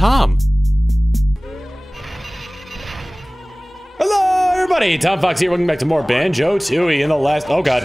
Tom. Hello, everybody. Tom Fawkes here. Welcome back to more Banjo Tooie. In the last, oh god,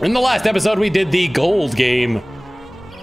in the last episode, we did the gold game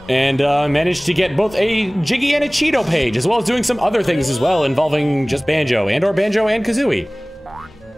and uh, managed to get both a Jiggy and a Cheato page, as well as doing some other things as well involving just Banjo and or Banjo and Kazooie.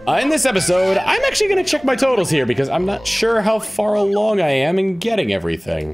Uh, in this episode, I'm actually gonna check my totals here because I'm not sure how far along I am in getting everything.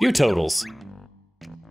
You totals.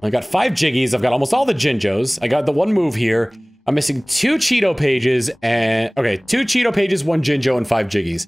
I got five Jiggies, I've got almost all the Jinjos, I got the one move here, I'm missing two Cheato pages and, okay, two Cheato pages, one Jinjo, and five Jiggies.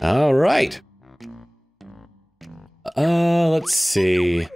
All right. Uh, let's see.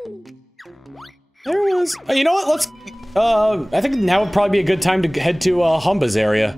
There was, uh, you know what, let's, uh, I think now would probably be a good time to head to, uh, Humba's area.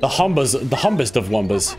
The Humbas, the Humbest of Wumbas.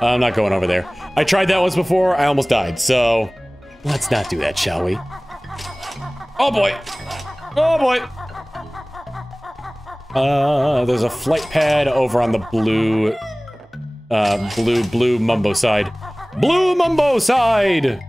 I'm not going over there. I tried that once before, I almost died, so let's not do that, shall we? Oh boy! Oh boy! Uh, there's a flight pad over on the blue, uh, blue, blue Mumbo side. Blue Mumbo side!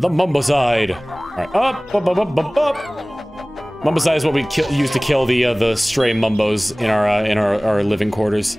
The Mumbo side. Alright, up, up, up, up, up, up. Mumbo side is what we use to kill the uh, the stray Mumbos in our uh, in our, our living quarters.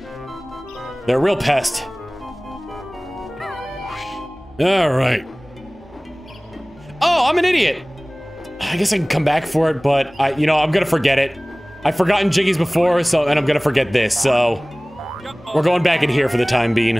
They're a real pest. Alright. Oh, I'm an idiot! I guess I can come back for it, but I, you know, I'm gonna forget it. I've forgotten Jiggies before, so, and I'm gonna forget this, so... We're going back in here for the time being.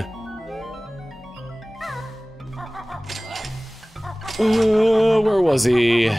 Uh, where was he?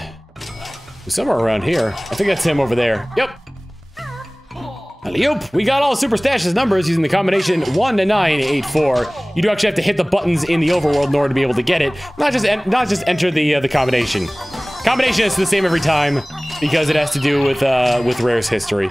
Somewhere around here. I think that's him over there. Yep. We got all Super Stash's numbers using the combination 1 to 9, 8, 4. You do actually have to hit the buttons in the overworld in order to be able to get it. Not just not just enter the uh, the combination. Combination is the same every time because it has to do with uh, with Rare's history.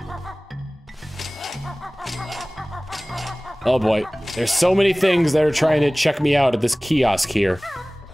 Oh boy, there's so many things that are trying to check me out at this kiosk here.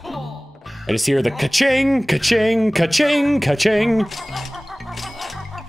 I just hear the ka-ching, ka-ching, ka-ching, ka-ching.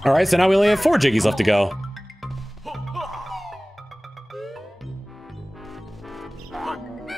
All right, so now we only have four Jiggies left to go.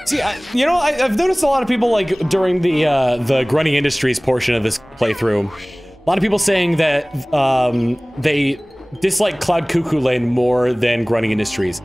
See, I, you know, I, have noticed a lot of people like during the uh, the Grunty Industries portion of this playthrough, a lot of people saying that um, they dislike Cloud Cuckooland more than Grunty Industries.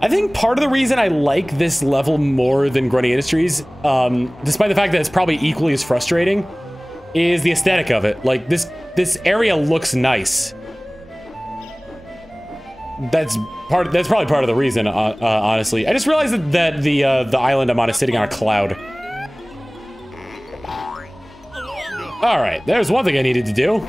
I think part of the reason I like this level more than Grunty Industries, um, despite the fact that it's probably equally as frustrating, is the aesthetic of it. Like this this area looks nice. That's part. That's probably part of the reason. Uh, uh, honestly, I just realized that, that the uh, the island I'm on is sitting on a cloud. All right, there's one thing I needed to do,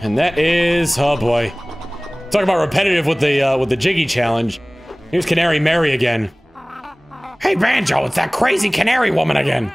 and that is, oh boy, talk about repetitive with the uh, with the Jiggy challenge. Here's Canary Mary again. Hey Banjo, it's that crazy canary woman again.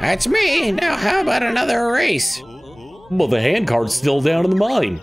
That's me. Now how about another race? Well, the handcar's still down in the mine.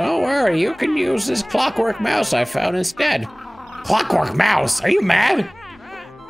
Don't worry, you can use this clockwork mouse I found instead. Clockwork mouse? Are you mad?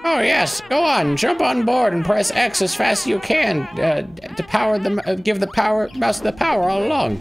Oh yes, go on, jump on board and press X as fast as you can uh, to power the uh, give the power mouse the power all along.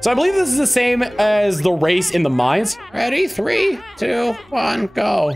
So I believe this is the same as the race in the mines. Ready? Three, two, one, go.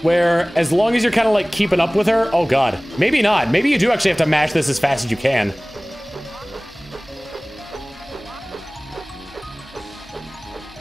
Where as long as you're kind of like keeping up with her, oh god, maybe not. Maybe you do actually have to mash this as fast as you can.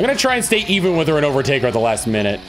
I'm gonna try and stay even with her and overtake her at the last minute.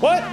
What?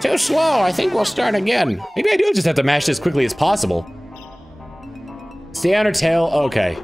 Too slow. I think we'll start again. Maybe I do just have to mash this as quickly as possible. Stay on her tail. Okay.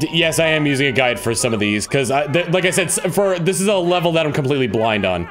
D yes, I am using a guide for some of these because, like I said, for this is a level that I'm completely blind on.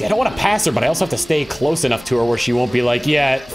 See, I don't want to pass her, but I also have to stay close enough to her where she won't be like, yeah,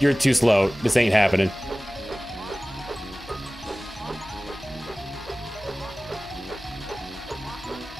you're too slow. This ain't happening.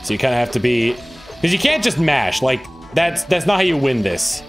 So you kind of have to be... Because you can't just mash. Like, that's, that's not how you win this.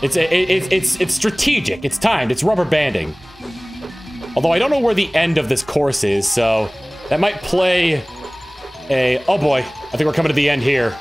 It's, it, it, it's, it's strategic. It's timed. It's rubber banding. Although I don't know where the end of this course is, so that might play a... Oh boy, I think we're coming to the end here.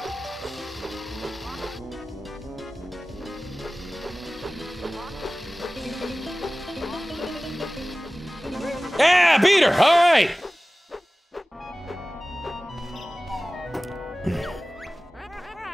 Yeah, beat her. All right.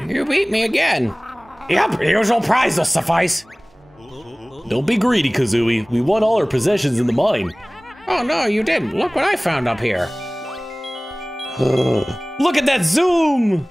You beat me again. Yep, the usual prize will suffice. Don't be greedy, Kazooie. We won all our possessions in the mine. Oh no, you didn't. Look what I found up here. Look at that zoom!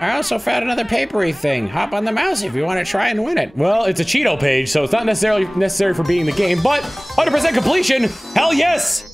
I also found another papery thing. Hop on the mouse if you want to try and win it. Well, it's a Cheato page, so it's not necessarily necessary for being the game, but 100% completion, hell yes!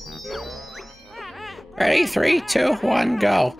Ready? Three, two, one, go.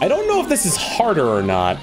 I don't know if this is harder or not.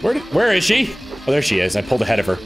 Where, where is she? Oh, there she is. I pulled ahead of her.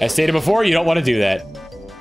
As stated before, you don't want to do that.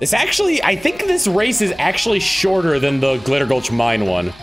This actually, I think this race is actually shorter than the Glitter Gulch Mine one.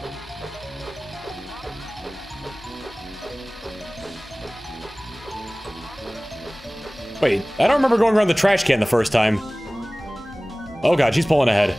Wait, I don't remember going around the trash can the first time. Oh god, she's pulling ahead.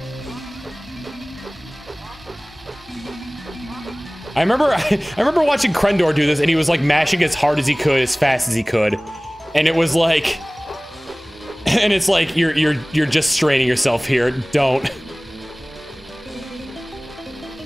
I remember I remember watching Krendor do this and he was like mashing as hard as he could, as fast as he could. And it was like and it's like you're you're you're just straining yourself here. Don't.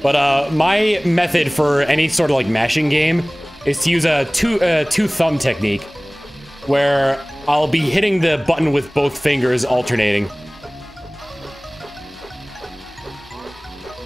But uh my method for any sort of like mashing game is to use a two uh, two thumb technique where I'll be hitting the button with both fingers alternating.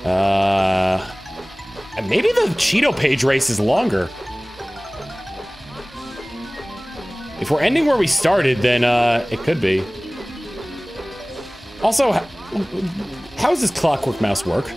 Uh maybe the Cheato page race is longer. If we're ending where we started, then uh, it could be. Also, how does this clockwork mouse work?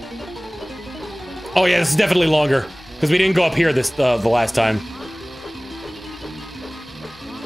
Oh yeah, this is definitely longer because we didn't go up here this uh, the last time.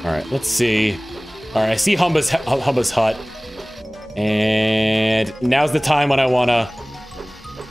All right, let's see. All right, I see Humba's Humba's hut, and now's the time when I want to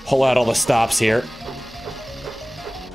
pull out all the stops here.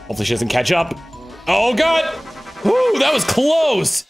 Hopefully she doesn't catch up. Oh god! Woo, that was close!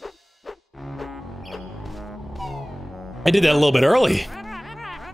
I did that a little bit early.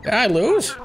Did I lose?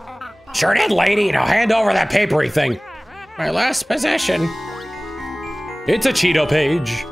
Sure did, lady. Now hand over that papery thing. My last possession. It's a Cheato page.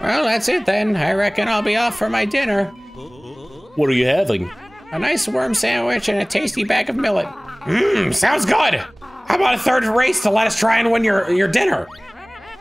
Well, that's it then. I reckon I'll be off for my dinner. What are you having? A nice worm sandwich and a tasty bag of millet. Mmm, sounds good. How about a third race to let us try and win your, your dinner?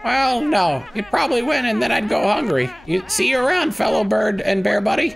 Well, no. You'd probably win and then I'd go hungry. You see you around, fellow bird and bear buddy.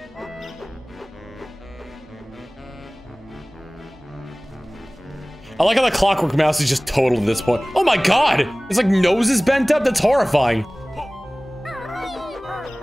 I like how the clockwork mouse is just total at this point. Oh my god! It's like nose is bent up? That's horrifying.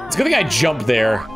It's a good thing I jumped there.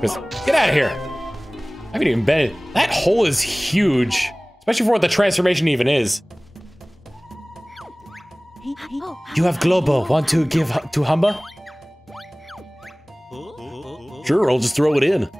Because, get out of here. I haven't even been That hole is huge. Especially for what the transformation even is. You have Glowbo. Want to give to Humba? Sure, I'll just throw it in.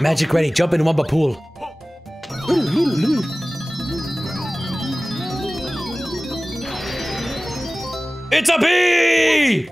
Magic ready. Jump in Wumba pool. It's a bee!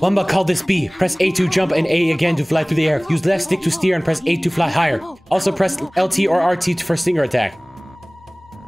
Wumba called this B. Press A to jump and A again to fly through the air. Use left stick to steer and press A to fly higher. Also press LT or RT for stinger attack.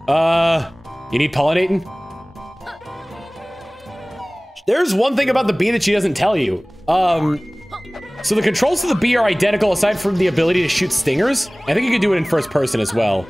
Uh, you need pollinating? There's one thing about the bee that she doesn't tell you. Um, so the controls to the bee are identical aside from the ability to shoot stingers. I think you can do it in first person as well.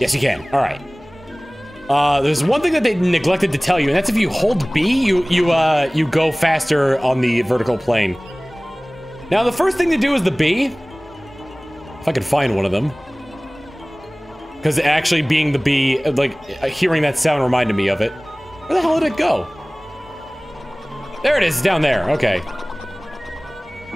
Yes, you can. All right. Uh, there's one thing that they neglected to tell you, and that's if you hold B, you you uh you go faster on the vertical plane. Now the first thing to do is the B. If I could find one of them. Because actually being the bee, like, hearing that sound reminded me of it. Where the hell did it go? There it is, down there. Okay.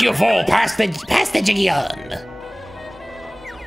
You fool! Pass the pass the jiggy on.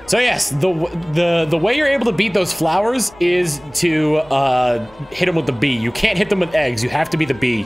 So yes, the the the way you're able to beat those flowers is to uh, hit them with the bee. You can't hit them with eggs. You have to be the bee.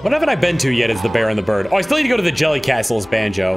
What haven't I been to yet is the bear and the bird? Oh, I still need to go to the Jelly Castle as Banjo.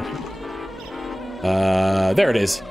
Uh, there it is.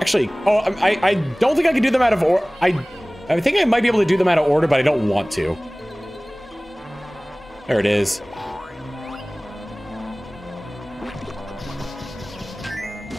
Actually, oh, I, I don't think I can do them out of or I, I think I might be able to do them out of order, but I don't want to. There it is.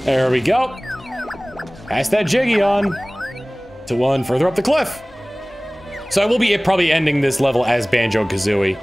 There we go. Pass that Jiggy on. to one further up the cliff. So I will be probably ending this level as Banjo-Kazooie.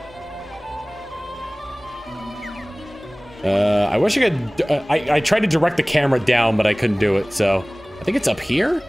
Uh, I wish I could... Uh, I, I tried to direct the camera down, but I couldn't do it, so... I think it's up here?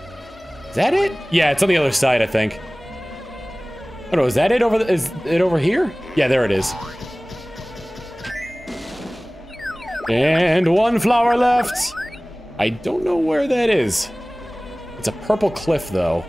Is that it? Yeah, it's on the other side, I think. Oh no, is that it over the, is it over here? Yeah, there it is. And one flower left. I don't know where that is. It's a purple cliff, though.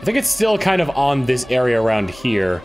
I think it's still kind of on this area around here.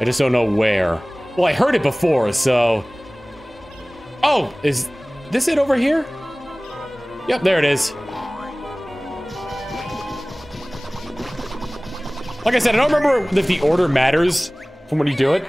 I just don't know where. Well, I heard it before, so... Oh, is this it over here? Yep, there it is. Like I said, I don't remember if the order matters from when you do it.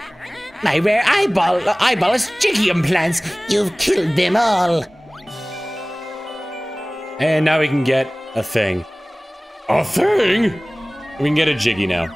My rare eyeball, eyeball is implants. You've killed them all. And now we can get a thing. A thing? We can get a Jiggy now.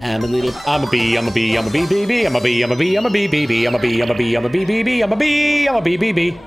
I'm a little. I'm a bee, I'm a bee, I'm a bee, bee, bee, I'm a bee, I'm a bee, I'm a bee, bee, bee, I'm a bee, I'm a bee, I'm a bee, bee, bee, I'm a bee, I'm a bee, bee, bee.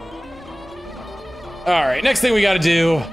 All right, next thing we gotta do.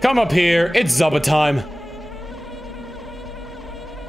Come up here, it's Zubba time.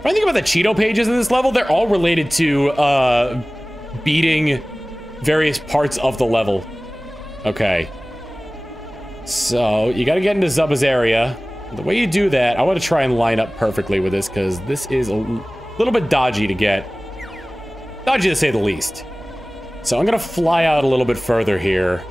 When I think about the Cheato pages in this level, they're all related to, uh, beating various parts of the level. Okay. So, you gotta get into Zubba's area. The way you do that, I want to try and line up perfectly with this, because this is a little bit dodgy to get. Dodgy to say the least. So I'm gonna fly out a little bit further here.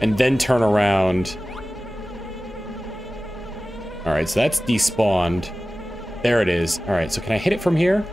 And then turn around. Alright, so that's despawned. There it is. Alright, so can I hit it from here?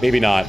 Maybe not.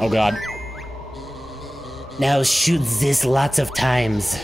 Oh god. Now shoot this lots of times.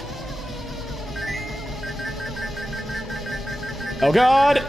Oh god!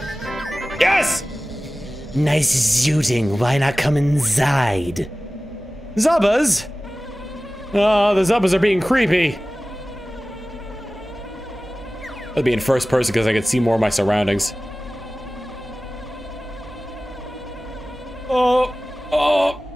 Yes! Nice shooting. Why not come inside? Zubbas! Oh, ah, the Zubbas are being creepy. I'd be in first person because I could see more of my surroundings. Oh, oh.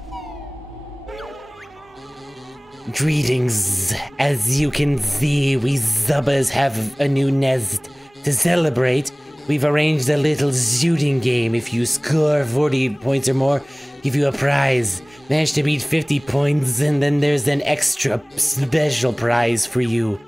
Greetings. As you can see, we Zubbas have a new nest. To celebrate, we've arranged a little shooting game. If you score 40 points or more, give you a prize. Manage to beat 50 points, and then there's an extra special prize for you.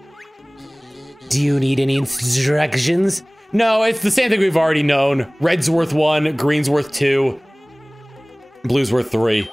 Do you need any instructions? No, it's the same thing we've already known. Red's worth one, green's worth two, blue's worth three.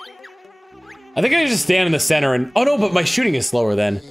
I think I just stand in the center and- oh no, but my shooting is slower then.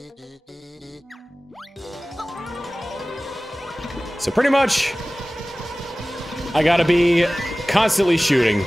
So pretty much, I gotta be constantly shooting.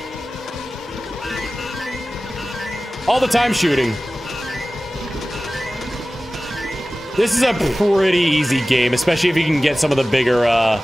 All the time shooting. This is a pretty easy game, especially if you can get some of the bigger, uh...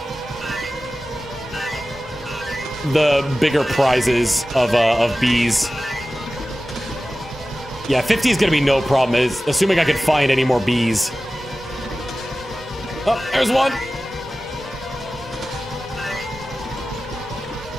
The bigger prizes of, uh, of bees. Yeah, 50 is gonna be no problem, is assuming I can find any more bees. Oh, there's one!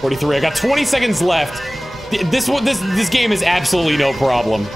43, I got 20 seconds left. This this this game is absolutely no problem.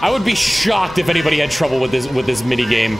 I would be shocked if anybody had trouble with this with this mini game.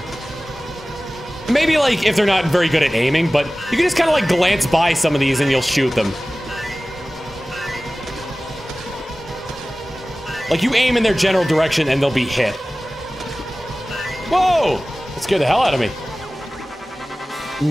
Maybe like if they're not very good at aiming, but you can just kind of like glance by some of these and you'll shoot them. Like you aim in their general direction and they'll be hit. Whoa! That scared the hell out of me.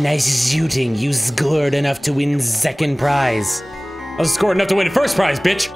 Nice shooting. You scored enough to win second prize. I was scored enough to win first prize, bitch.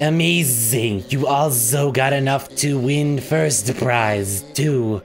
Amazing. You also got enough to win first prize, too.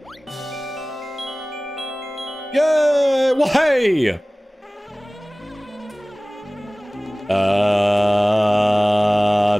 Yay! Well, hey! Uh,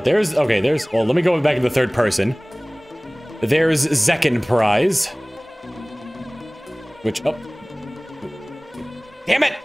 there's, okay, there's, well, let me go back into third person. There's Zekken prize. Which, oh. Damn it!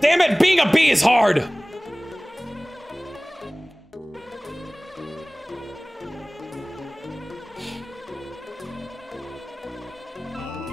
Damn it, being a bee is hard!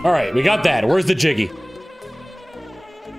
All right, we got that. Where's the Jiggy?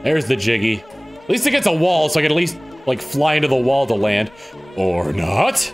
There's the Jiggy. At least it gets a wall, so I can at least, like, fly into the wall to land. Or not.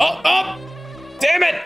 Oh, oh! Damn it!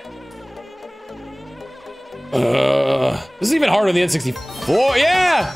Uh, this is even harder than the N64. Yeah!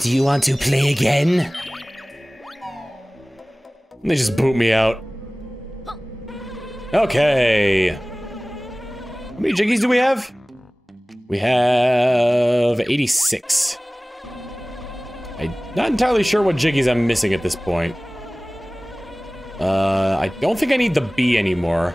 Do you want to play again? They just boot me out. Okay. How many jiggies do we have? We have 86. Not entirely sure what jiggies I'm missing at this point. Uh, I don't think I need the B anymore.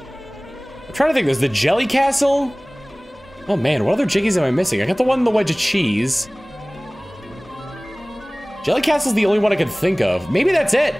I'm trying to think, there's the Jelly Castle? Oh man, what other jiggies am I missing? I got the one in the wedge of cheese. Jelly Castle's the only one I can think of. Maybe that's it.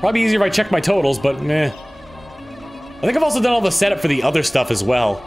Probably easier if I check my totals, but meh. I think I've also done all the setup for the other stuff as well.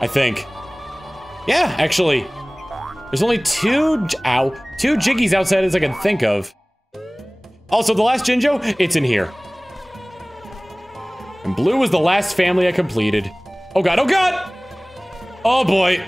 I think. Yeah, actually. There's only two, ow, two Jiggies outside as I can think of. Also, the last Jinjo, it's in here. And blue was the last family I completed. Oh god, oh god! Oh boy.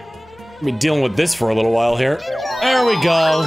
I'll be dealing with this for a little while here. There we go.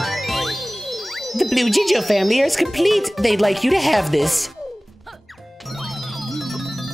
The Blue Jinjo family is complete. They'd like you to have this.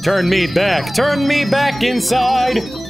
Turn me back, turn me back inside.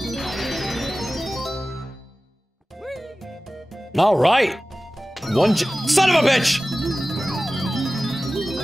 All right. One son of a bitch.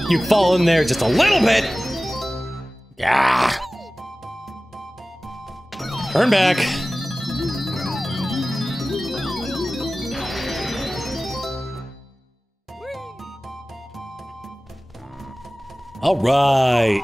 You fall in there just a little bit. Yeah. Turn back. All right.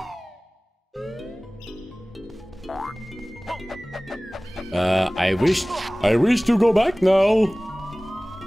Uh, I wish, I wish to go back now.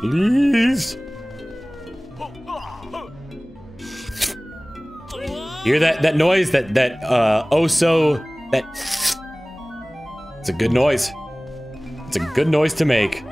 Please. Hear that, that noise? That, that, uh, oh so, that, it's a good noise. It's a good noise to make.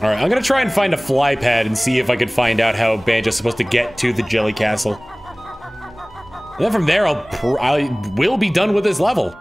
All right, I'm gonna try and find a fly pad and see if I can find out how Banjo's supposed to get to the Jelly Castle. And then from there, I'll I will be done with this level.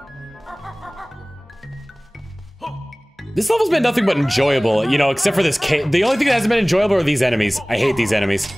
This level's been nothing but enjoyable, you know, except for this The only thing that hasn't been enjoyable are these enemies. I hate these enemies.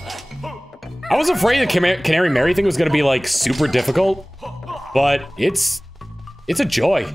I was afraid the Canary Mary thing was gonna be, like, super difficult, but it's... it's a joy.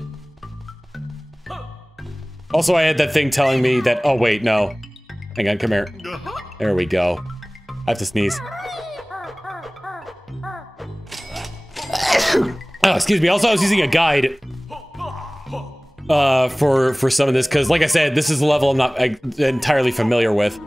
Also, I had that thing telling me that- oh wait, no. Hang on, come here. There we go. I have to sneeze. oh, excuse me. Also, I was using a guide uh, for for some of this because, like I said, this is a level I'm not I, entirely familiar with.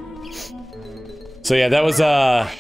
So yeah, that was uh,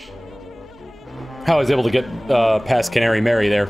how I was able to get uh, past Canary Mary there.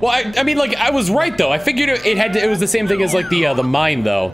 Well, I, I mean, like I was right though. I figured it had to, it was the same thing as like the uh, the mine though.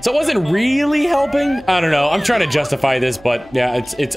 So it wasn't really helping. I don't know. I'm trying to justify this, but yeah, it's it's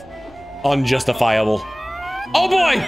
unjustifiable. Oh boy!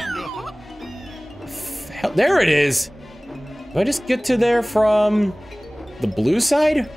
There it is. Do I just get to there from the blue side?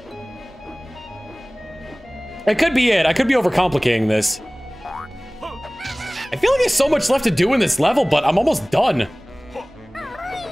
It could be it. I could be overcomplicating this. I feel like there's so much left to do in this level, but I'm almost done.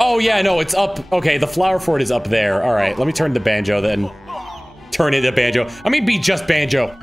Oh, yeah, no, it's up. Okay, the flower fort is up there. All right, let me turn the banjo then. Turn into banjo. I mean, be just banjo.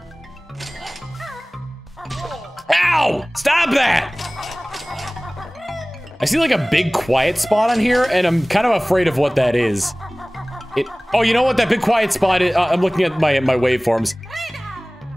Ow! Stop that! I see like a big quiet spot on here, and I'm kind of afraid of what that is. It. Oh, you know what? That big quiet spot. Is, uh, I'm looking at my my waveforms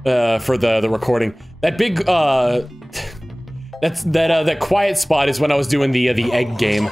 uh, for the the recording. That big uh, that's that uh, that quiet spot is when I was doing the uh, the egg game.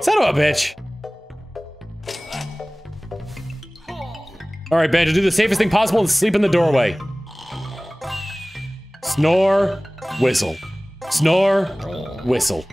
Son of a bitch. All right, Banjo, do the safest thing possible and sleep in the doorway. Snore, whistle. Snore, whistle.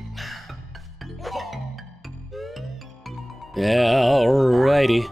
Yeah, alrighty.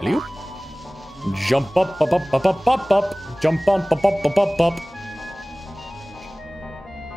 Hello? Jump up, up, up, up, up, up, up. Jump up, up, up, up, up, up.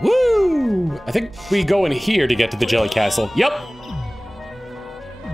Woo! I think we go in here to get to the Jelly Castle. Yep.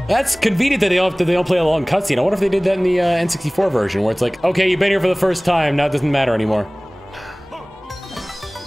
That's convenient that they don't, that they don't play a long cutscene. I wonder if they did that in the uh, N64 version, where it's like, okay, you've been here for the first time, now it doesn't matter anymore.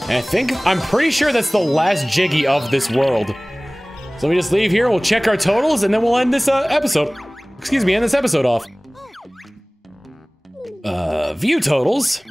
And I think, I'm pretty sure that's the last Jiggy of this world. So we just leave here, we'll check our totals, and then we'll end this uh, episode. Excuse me, end this episode off. Uh, view totals.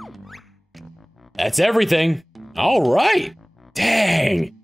That's everything. All right. Dang.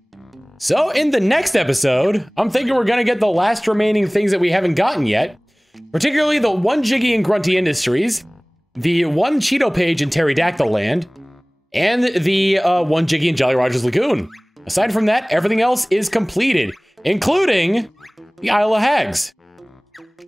So in the next episode, I'm thinking we're gonna get the last remaining things that we haven't gotten yet, particularly the one Jiggy and Grunty Industries, the one Cheato page in Terrydactyland, and the uh, one Jiggy and Jolly Rogers Lagoon. Aside from that, everything else is completed, including the Isle of Hags.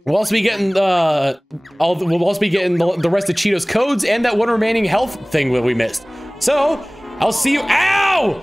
We'll also be getting uh, all the, we'll also be getting the, the rest of Cheato's codes and that one remaining health thing that we missed. So I'll see you. Ow!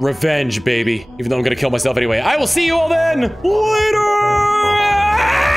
Revenge, baby. Even though I'm gonna kill myself anyway. I will see you all then. Later. Ah!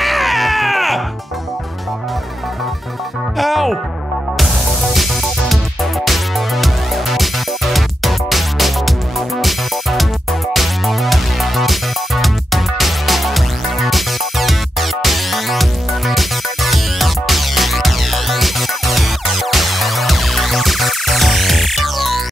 Ow!